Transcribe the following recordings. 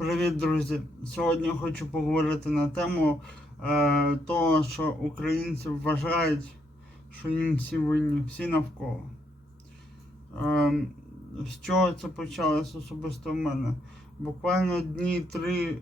Привіт, друзі! Сьогодні хочу поговорити на тему е, того, що українці вважають, що їм всі винні, всі навколо. Е, з чого це почалось особисто в мене? Буквально дні три е,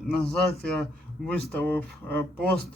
назад я виставив е, пост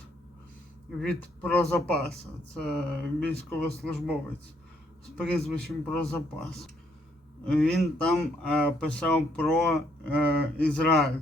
від Прозапаса. Це військовослужбовець з прізвищем Прозапас він там е, писав про е, Ізраїль.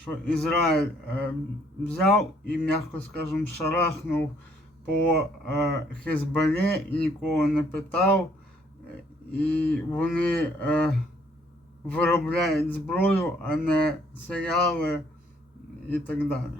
Що Ізраїль е, взяв і, м'яко скажемо, шарахнув по Хезболі і нікого не питав. І вони виробляють зброю, а не серіали і так далі.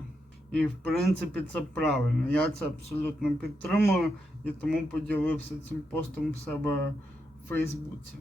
І в принципі це правильно. Я це абсолютно підтримую і тому поділився цим постом в себе в Фейсбуці.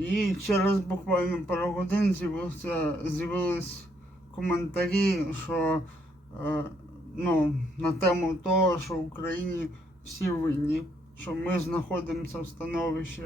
І через буквально пару годин з'явились коментарі, що е, ну, на тему того, що в Україні всі винні, що ми знаходимося в становищі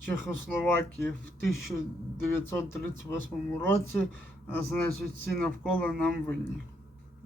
Чехословакії в 1938 році, а значить всі навколо нам винні.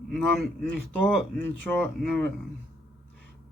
Нам ніхто нічого не винен.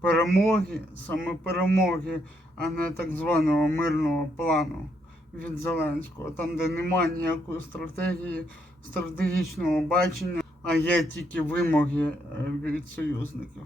Перемоги, саме перемоги, а не так званого мирного плану від Зеленського, там, де немає ніякої стратегії, стратегічного бачення, а є тільки вимоги е, від союзників.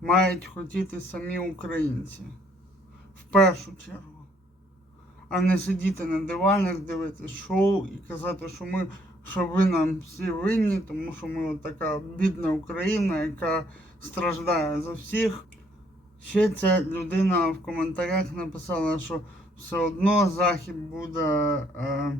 Мають хотіти самі українці в першу чергу, а не сидіти на диванах, дивитися шоу і казати, що ми що ви нам всі винні, тому що ми от така бідна Україна, яка страждає за всіх. Ще ця людина в коментарях написала, що все одно Захід буде е,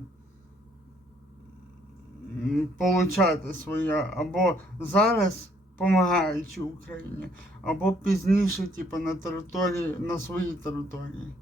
получати своє або зараз допомагаючи Україні, або пізніше, типу, на території, на своїй території.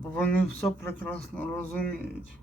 Бо вони все прекрасно розуміють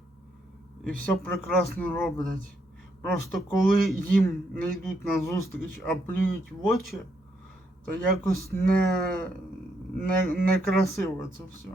і все прекрасно роблять. Просто коли їм не йдуть на зустріч, а плюють в очі, то якось не, не, не красиво це все.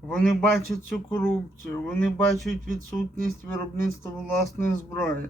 Вони бачать цю корупцію, вони бачать відсутність виробництва власної зброї.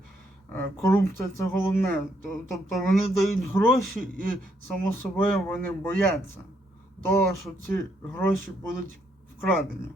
Е, Корупція це головне. Тобто вони дають гроші і само собою вони бояться того, що ці гроші будуть вкрадені.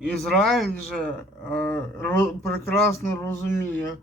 Ізраїль же е, прекрасно розуміє,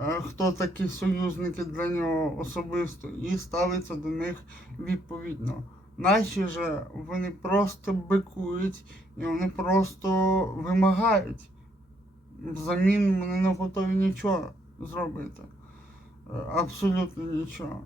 е, хто такі союзники для нього особисто, і ставиться до них відповідно. Наші же вони просто бикують і вони просто вимагають. Взамін вони не готові нічого зробити. Е, Абсолютно нічого.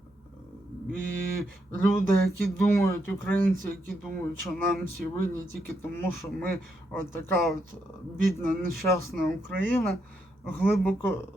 І люди, які думають, українці, які думають, що нам всі винні тільки тому, що ми от така от бідна, нещасна Україна, глибоко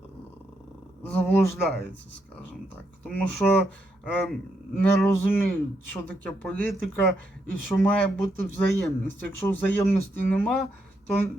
заблуждаються, скажімо так. Тому що ем, не розуміють, що таке політика і що має бути взаємність. Якщо взаємності нема, то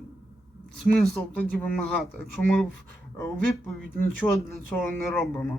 смисл тоді вимагати. Якщо ми в відповідь нічого для цього не робимо.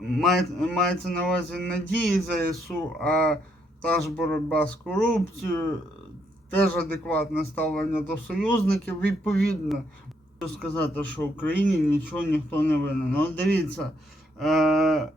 Має, мається на увазі не дії ЗСУ, а та ж боротьба з корупцією, теж адекватне ставлення до союзників. Відповідно, хочу сказати, що в Україні нічого ніхто не винен. Ну, дивіться, е, е,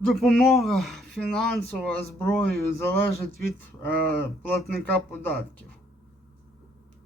допомога фінансова зброєю залежить від е, платника податків.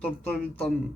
Тобто від там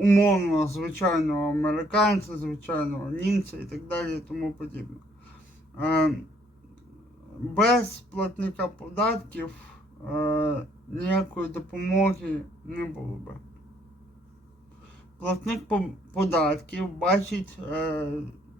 умовно звичайного американця, звичайного німця і так далі і тому подібне. Е, без платника податків е, ніякої допомоги не було би. Платник податків бачить е,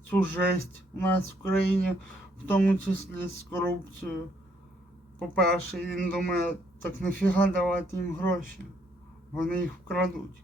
цю жесть у нас в країні, в тому числі з корупцією. По-перше, він думає, так нафіга давати їм гроші. Вони їх вкрадуть.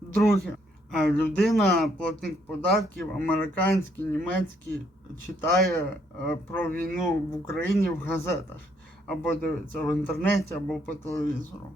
Друге, людина, платник податків, американський, німецький, читає е, про війну в Україні в газетах, або дивиться в інтернеті, або по телевізору.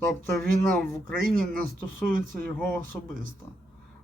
Тобто війна в Україні не стосується його особисто.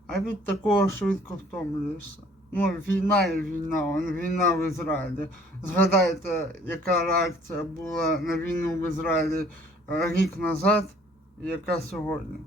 А від такого швидко втомлюєшся. Ну, війна і війна, війна в Ізраїлі. Згадайте, яка реакція була на війну в Ізраїлі е, рік назад яка сьогодні.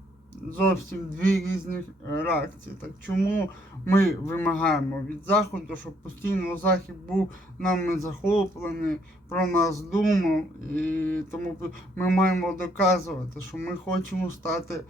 Зовсім дві різні реакції. Так чому ми вимагаємо від Заходу, щоб постійно Захід був нами захоплений, про нас думав, і тому ми маємо доказувати, що ми хочемо стати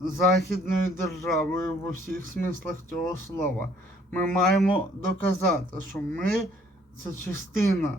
західною державою в усіх смислах цього слова. Ми маємо доказати, що ми це частина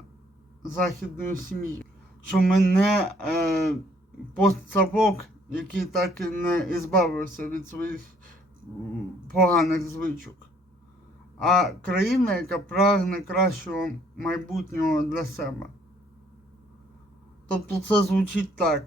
західної сім'ї, що ми не е, постсавок, який так і не ізбавився від своїх поганих звичок, а країна, яка прагне кращого майбутнього для себе. Тобто це звучить так,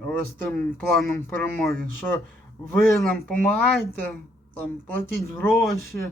ось тим планом перемоги, що ви нам допомагаєте, там, платіть гроші,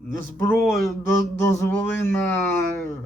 зброю, дозволи на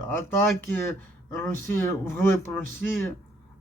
атаки Росії вглиб Росії,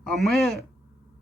а ми,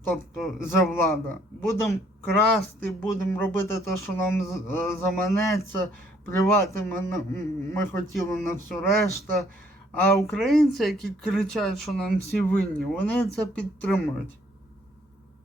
тобто за влада, будемо красти, будемо робити те, що нам е, заманеться, плювати ми, ми хотіли на всю решта. А українці, які кричать, що нам всі винні, вони це підтримують.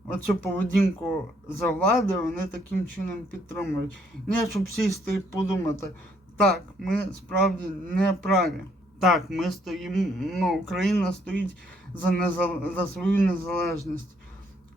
Оцю поведінку за влади вони таким чином підтримують. Не щоб сісти і подумати, так, ми справді не праві. Так, ми стоїмо, ну, Україна стоїть за, незал... за свою незалежність.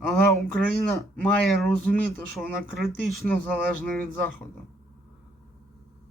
Але Україна має розуміти, що вона критично залежна від Заходу.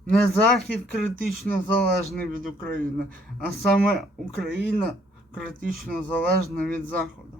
Не Захід критично залежний від України, а саме Україна критично залежна від Заходу.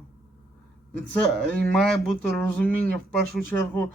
І це і має бути розуміння в першу чергу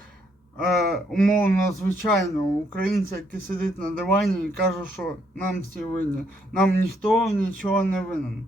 е, умовно звичайного українця, який сидить на дивані і каже, що нам всі винні. Нам ніхто нічого не винен.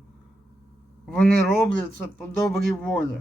Вони роблять це по добрій волі.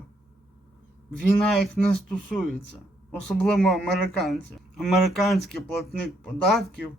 Війна їх не стосується, особливо американці. Американський платник податків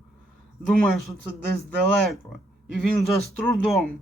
думає, що це десь далеко. І він вже з трудом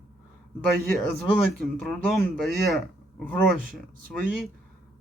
дає, з великим трудом дає гроші свої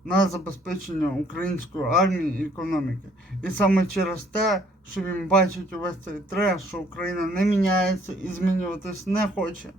на забезпечення української армії і економіки. І саме через те, що він бачить увесь цей треш, що Україна не міняється і змінюватись не хоче.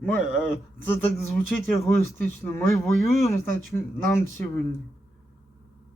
Ми, е, це так звучить егоїстично. Ми воюємо, значить нам всі винні.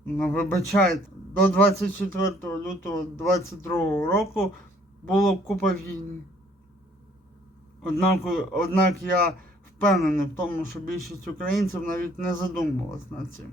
Ну, вибачайте, до 24 лютого 22 року було купа війн. Однак, однак я впевнений в тому, що більшість українців навіть не задумувалась над цим.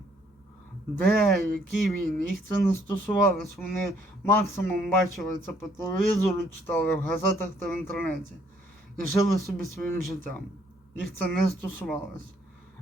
Де, які війни? Їх це не стосувалось. Вони максимум бачили це по телевізору, читали в газетах та в інтернеті і жили собі своїм життям. Їх це не стосувалось.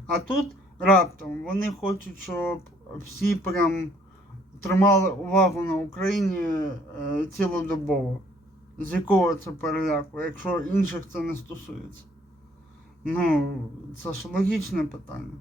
А тут раптом вони хочуть, щоб всі прям тримали увагу на Україні е, цілодобово. З якого це переляку, якщо інших це не стосується? Ну, це ж логічне питання.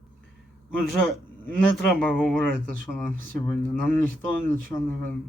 Отже, не треба говорити, що нам всі винні. Нам ніхто нічого не винен.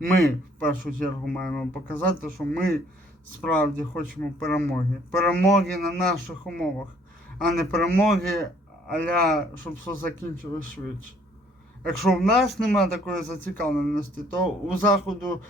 Ми в першу чергу маємо показати, що ми справді хочемо перемоги. Перемоги на наших умовах, а не перемоги аля, щоб все закінчилось швидше. Якщо в нас немає такої зацікавленості, то у Заходу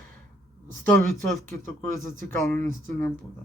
100% такої зацікавленості не буде.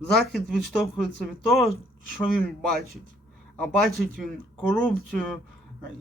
Захід відштовхується від того, що він бачить. А бачить він корупцію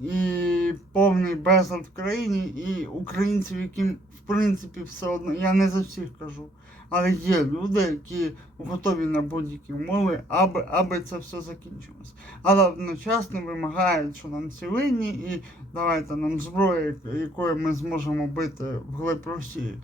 і повний безлад в країні, і українців, яким в принципі все одно, я не за всіх кажу, але є люди, які готові на будь-які умови, аби, аби це все закінчилось. Але одночасно вимагають, що нам всі винні, і давайте нам зброю, якою ми зможемо бити вглиб Росії.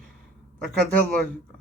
Така де логіка?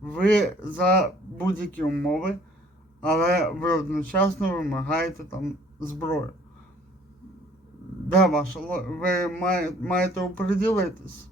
Ви за будь-які умови, але ви одночасно вимагаєте там зброю. Де ваша? Ви має, маєте оприділитись.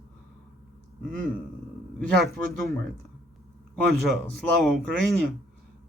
Як ви думаєте? Отже, слава Україні!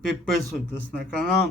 Підписуйтесь на канал,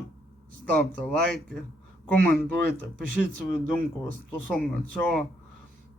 ставте лайки, коментуйте, пишіть свою думку стосовно цього.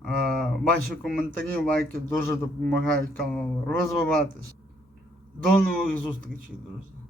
Е, Ваші коментарі, лайки дуже допомагають каналу розвиватися. До нових зустрічей, друзі.